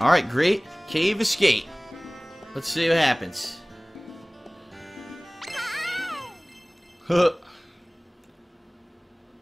Alright, great. Cave escape. Let's see what happens. Huh.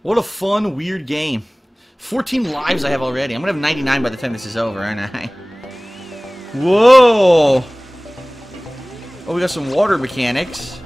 What a fun, weird game. 14 lives I have already. I'm gonna have 99 by the time this is over, aren't I? Whoa! Oh, we got some water mechanics.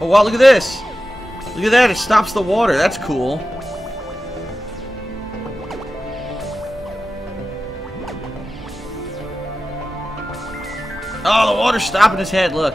Oh, wow, look at this! Look at that, it stops the water. That's cool. Oh, the water's stopping his head, look.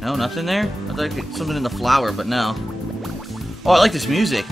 No, nothing there? I thought like something in the flower, but no. Oh, I like this music.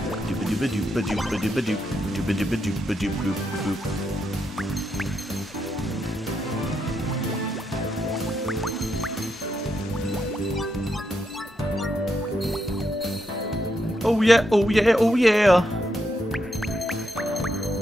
Oh yeah, oh yeah, oh yeah.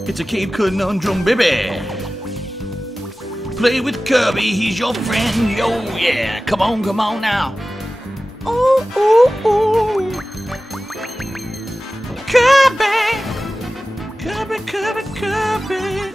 It's a cave conundrum, baby. Play with Kirby, he's your friend. Yo, yeah. Come on, come on now. Ooh, ooh, ooh. Kirby. Kirby, Kirby, Kirby.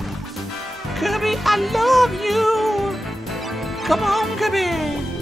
Kirby, I love you. Come on, Kirby.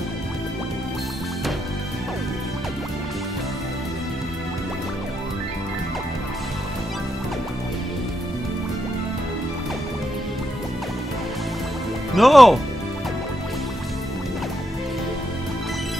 No!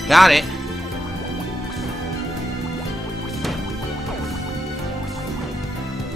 Got it.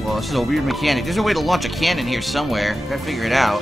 Well, this is a weird mechanic. There's a way to launch a cannon here somewhere. Gotta figure it out.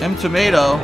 M tomato.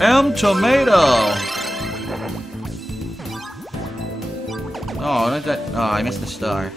M tomato. Oh, not that. Oh, I missed the star.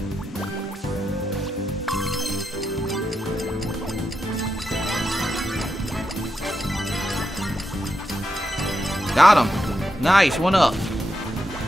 Got him. Nice, one up.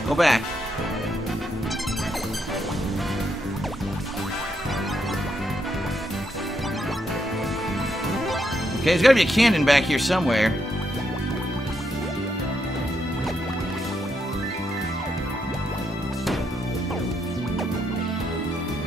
Go back. Okay, there's gotta be a cannon back here somewhere.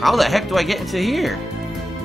How the heck do I get into here?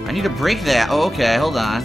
I need to break that. Oh, okay, hold on.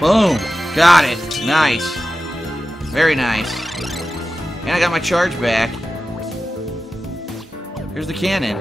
Boom! Got it. Nice. Very nice. And I got my charge back. Here's the cannon.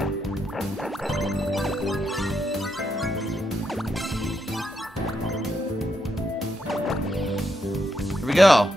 Here we go.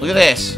Look at this.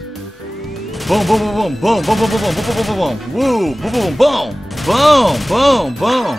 Boom, boom, boom, boom, boom, boom, boom, boom, boom, boom, boom, boom, boom, woo, boom, boom, boom, boom, boom, boom.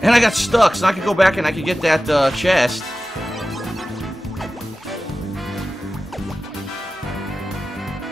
And I got stuck, so I could go back and I could get that uh, chest.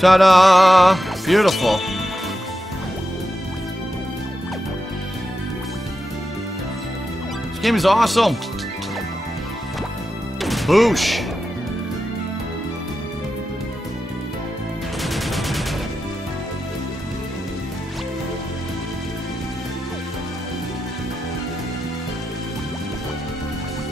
Ta-da! Beautiful. This game is awesome. Boosh.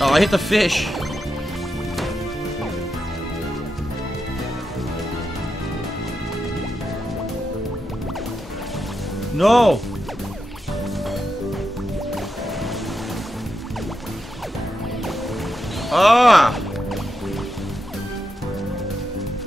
Oh, I hit the fish. No! Ah!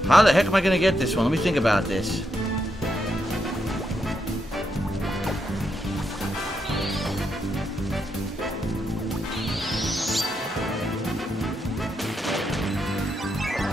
How the heck am I gonna get this one? Let me think about this.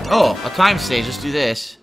Oh, a time stage. Let's do this.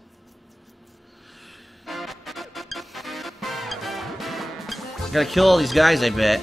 Gotta kill all these guys, I bet.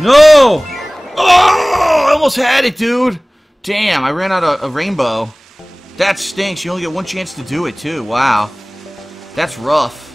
No! Oh! I almost had it, dude! Damn, I ran out of a rainbow. That stinks. You only get one chance to do it, too. Wow. That's rough.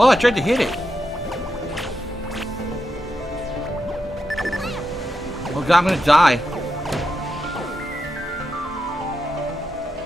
Well, I tried to hit it. Oh god, I'm gonna die.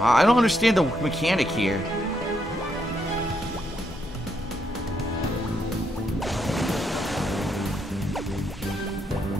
I don't understand the mechanic here.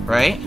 Right?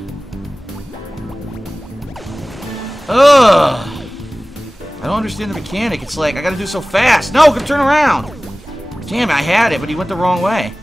Ugh! I don't understand the mechanic. It's like, I gotta do so fast. No, can turn around! Damn, I had it, but he went the wrong way.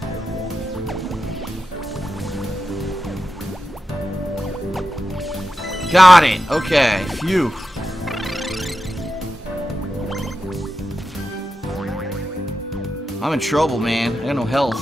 Got it. Okay. Phew. I'm in trouble, man. I got no health.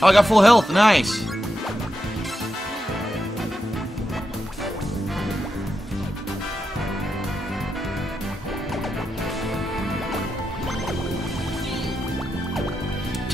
Oh, I got full health. Nice.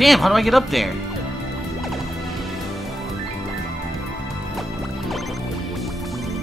Damn, how do I get up there?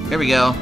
There we go.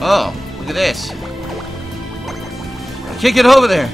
Oh, look at this. I can't get over there.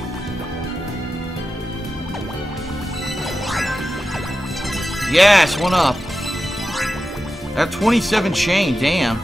Yes, one up. That 27 chain, damn.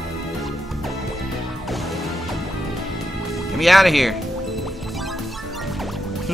Get me out of here.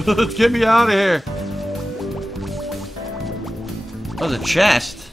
Let's get me out of here. Oh, the chest.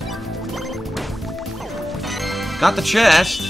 Got the chest.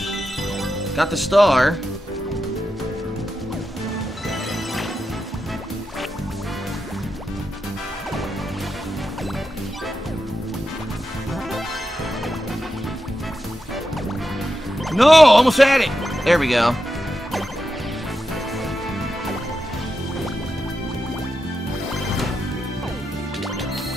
Got the star. No, almost had it. There we go.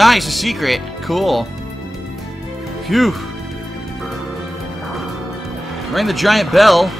Nice, a secret. Cool. Phew. Rang the giant bell.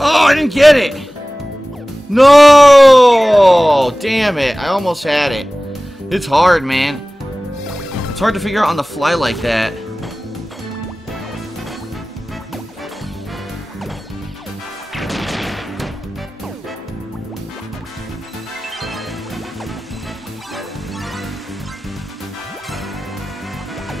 Oh, I didn't get it! No! Damn it, I almost had it. It's hard, man. It's hard to figure out on the fly like that.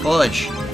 Fudge.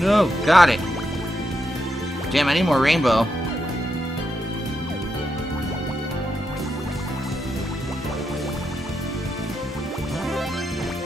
No, got it. Damn, I need more rainbow.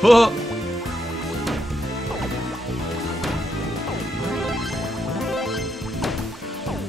Oh.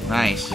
Nice.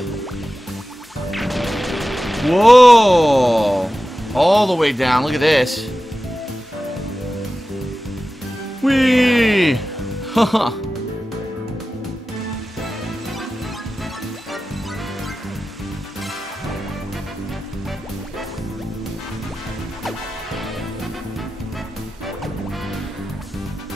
Whoa! All the way down. Look at this. Whee! Haha.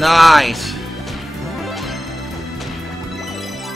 Nice.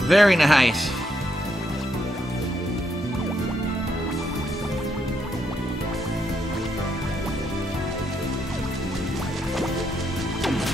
Very nice.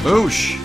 Boosh.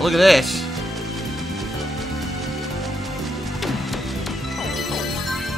Look at this.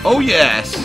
Oh, yes.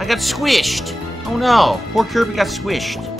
I got squished. Oh, no. Poor Kirby got squished.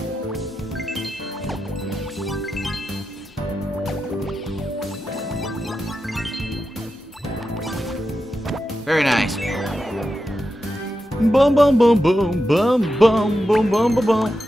Bum bum bum boom bum bum bum bum bum bum.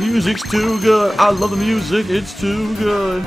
Music's too good. I love the music. It's too good.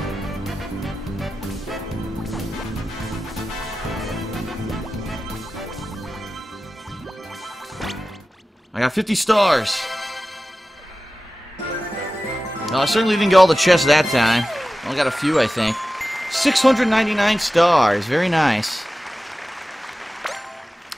I got 50 stars. No, I certainly didn't get all the chests that time. I only got a few, I think. 699 stars. Very nice.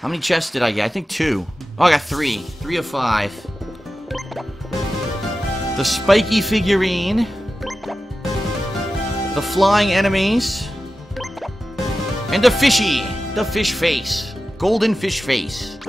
How many chests did I get? I think two. Oh, I got three. Three of five. The spiky figurine. The flying enemies. And the fishy. The fish face. Golden fish face.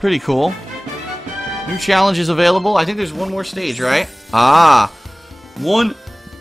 Pretty cool. New challenges available. I think there's one more stage, right? Ah. One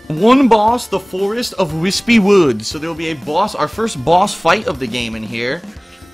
one boss, the Forest of Wispy Wood. So there will be a boss, our first boss fight of the game in here.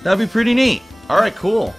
That'd be pretty neat. Alright, cool.